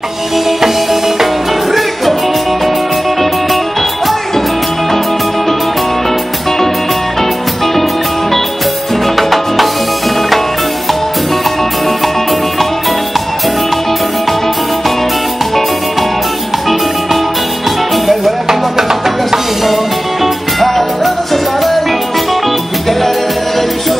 Y yo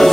So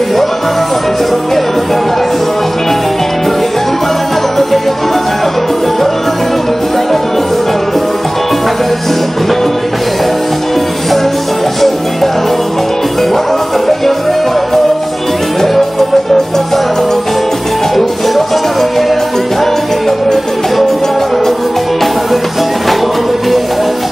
we hold on, so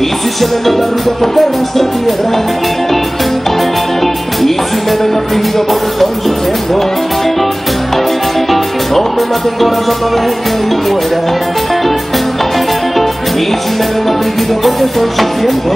Y si se me nota ruido porque arrastra tierra. Y si me ven afligido porque estoy sufriendo No me mate el corazón, no dejen que yo muera. Y si me ven afligido porque estoy sufriendo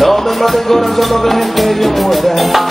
No me mate el corazón, no dejen que yo muera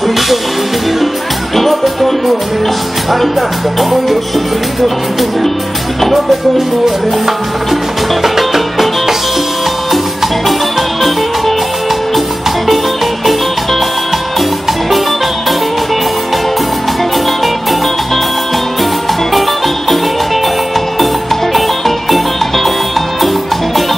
tú no te conmueves Hay tanto como he sufrido no te conmueves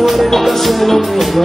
mujer nunca se lo niego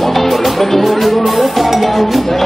Cuando el hombre mujeriego no le falla una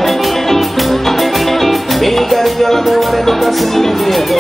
Mi cariño a la mujer nunca se lo niego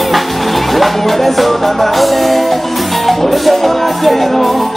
Las mujeres son amables por eso yo las quiero,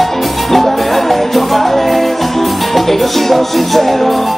nunca me han hecho males, porque yo sigo sincero,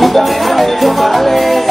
nunca me han hecho males,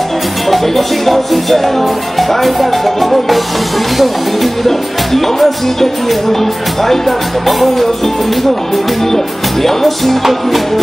porque yo sigo sincero, hay tanto como yo he sufrido mi vida, y aún así te quiero, hay tanto como yo he sufrido mi vida, y aún así te quiero.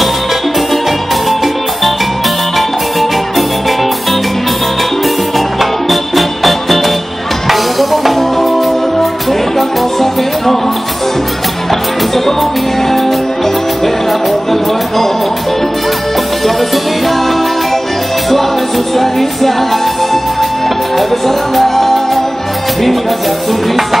Su risa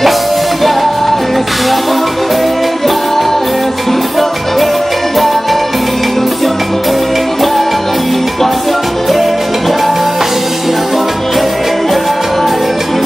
Ella es mi amor, ella es mi Ella mi pasión Ella es amor, ella es mi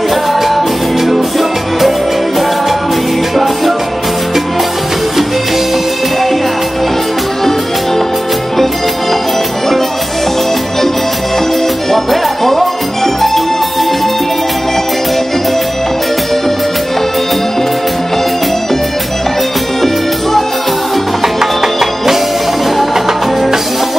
Ella ilusión, ella mi pasión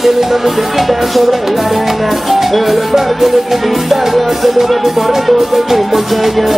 qué linda muñequita sobre la arena El parque de Quintana se mueve como ritmo del mismo enseña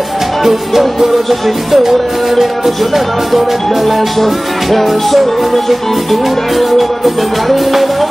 Tu cuerpo su cintura, bien emocionada con el beso El sol de su cultura, la va a contemplar y le va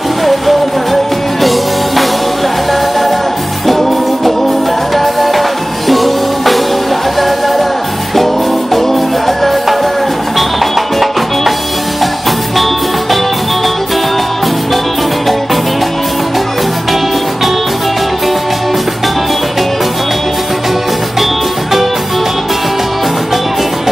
a la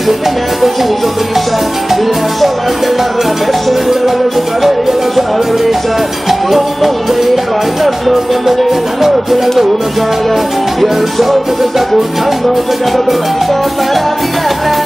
ilumina con su sonrisa Las olas de la ramesa elevan su cabello la suave brisa Un mundo irá bailando cuando llegue la noche la luna salga Y el sol que se está ocultando se queda otro ratito para mirarla